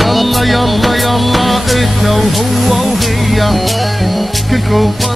يلا يلا يلا انت وهو وهي. كلكم